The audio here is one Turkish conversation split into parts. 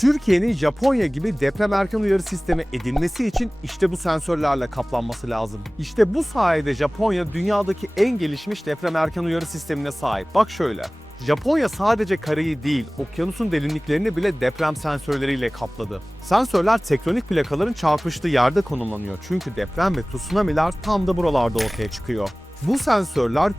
Türkiye'nin Japonya gibi deprem erken uyarı sistemi edinmesi için işte bu sensörlerle kaplanması lazım. İşte bu sayede Japonya dünyadaki en gelişmiş deprem erken uyarı sistemine sahip. Bak şöyle. Japonya sadece karayı değil, okyanusun derinliklerini bile deprem sensörleriyle kapladı. Sensörler tektonik plakaların çarpıştığı yerde konumlanıyor. Çünkü deprem ve tsunami'ler tam da buralarda ortaya çıkıyor. Bu sensörler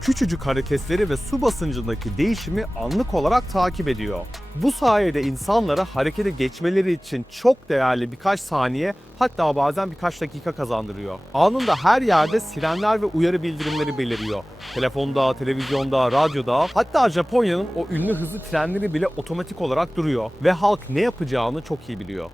küçücük hareketleri ve su basıncındaki değişimi anlık olarak takip ediyor. Bu sayede insanlara harekete geçmeleri için çok değerli birkaç saniye hatta bazen birkaç dakika kazandırıyor. Anında her yerde sirenler ve uyarı bildirimleri beliriyor. Telefonda, televizyonda, radyoda hatta Japonya'nın o ünlü hızlı trenleri bile otomatik olarak duruyor ve halk ne yapacağını çok iyi biliyor.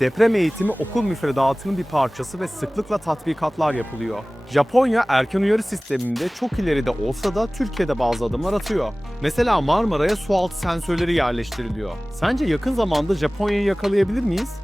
Deprem eğitimi okul müfredatının bir parçası ve sıklıkla tatbikatlar yapılıyor. Japonya erken uyarı sisteminde çok ileride olsa da Türkiye'de bazı adımlar atıyor. Mesela Marmara'ya su altı sensörleri yerleştiriliyor. Sence yakın zamanda Japonya'yı yakalayabilir miyiz?